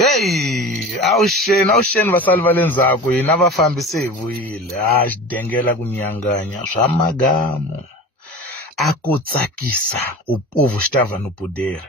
heyi awusheni awusheni vasali va le ndzhaku hina vafambi se hi vuyile. Ha xidengela ku nyanganya swa magamu a ko tsakisa o povo estava no poder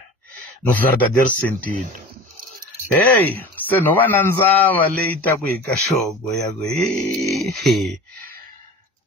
no verdadeiro sentido heyi se no va na ndzava leyi taku hi ka xoko ya ku hi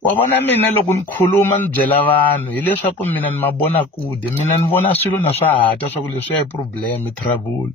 wa vona mina loko ni khuluma ni byela vanhu hileswaku mina ni mavona kude mina ni vona swilo na swa hata swa ku leswi hi problem trouble.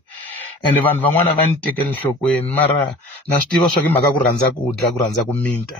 Ende vanhu van'wana va ni tekeli nhlokweni mara na swi tiva swa ku mhaka ku rhandza ku dya ku rhandza ku minta.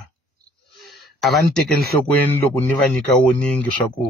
A va ni tekeli nhlokweni loko ni va nyika warning swa ku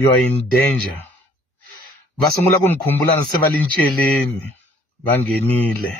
you are in danger. Va sungula ku ni khumbula ni se va le nceleni va nghenile.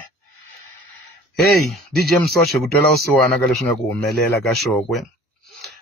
Hey dj msocho ku twela vusiwana ka leswi nga ku humelela ka xokwe.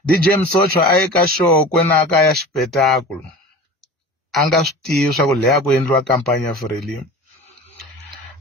Dj msocho a ye ka xokwe na ka ya xipetakulo a nga swi tivi swa ku leya ku endliwa kampani ya frelimo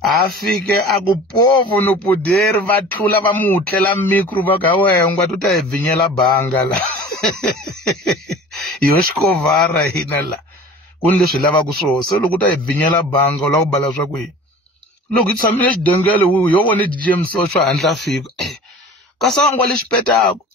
a fike a ku povo no puderi va tlula va mu hutlela mikro va ka wengwa tu ta hi bvinyela banga la. Yo xikovhara hina la. Ku ni leswi hi lavaka swoho se loko u ta hi bvinyela banga u lava ku bala swa ku yini? Loko hi tshamile xidongelo wihi? Yo vone dj msocho handla fika. Kasangwa le xipetaku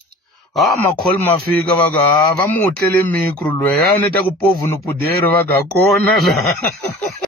ha makholi ma fika va ka ha va mu hutlele mikro loyi a ni ta ku povu no puderi va ka kona la.